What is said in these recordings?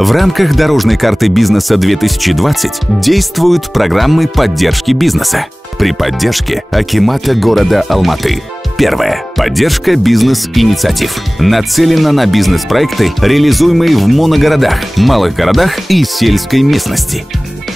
В рамках дорожной карты бизнеса 2020 действуют программы поддержки бизнеса. При поддержке Акимата города Алматы. Первое. Поддержка бизнес-инициатив. Нацелена на бизнес-проекты, реализуемые в моногородах, малых городах и сельской местности.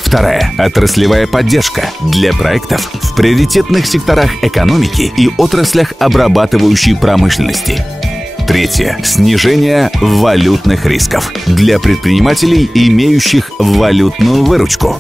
Вторая. Отраслевая поддержка для проектов в приоритетных секторах экономики и отраслях обрабатывающей промышленности. Третье. Снижение валютных рисков для предпринимателей, имеющих валютную выручку.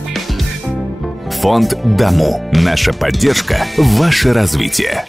Фонд Даму. Наша поддержка – ваше развитие.